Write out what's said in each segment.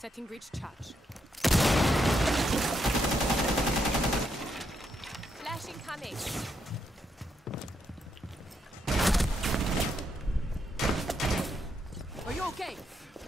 Setting breach charge. Flash incoming. Are you okay?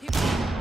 Fifteen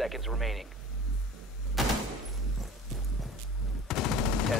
seconds remaining. 10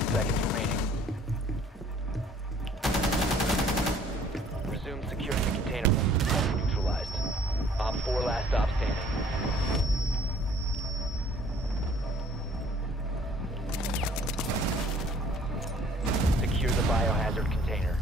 seconds remaining. Resume securing the container. Neutralized. Op 4 last stop standing. Secure the biohazard container.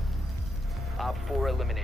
Op 4 eliminated.